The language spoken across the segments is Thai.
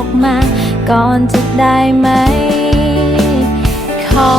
อกมา ก่อนจะได้ไหม ขอ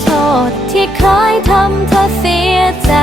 โทษที่เคยทำเธอเสียใจ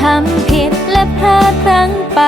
ทำผิดและพลาดพลั้งไป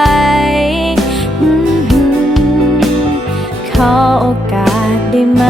ขอโอกาสได้ไหม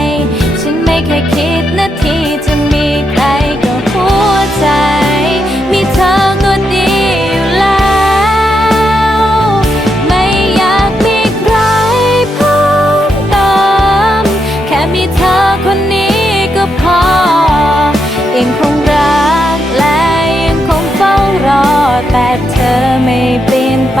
เปลี่ยนไป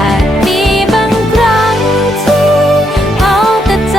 อาจมีบางครั้งที่เอาแต่ใจ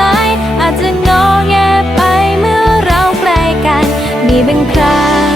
อาจจะงอแงไปเมื่อเราใกล้กัน มีบางครั้ง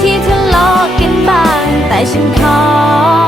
ที่ทะเลาะกันบ้าง แต่ฉันขอเธอ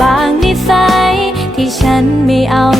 บางนิสัยที่ฉันไม่เอา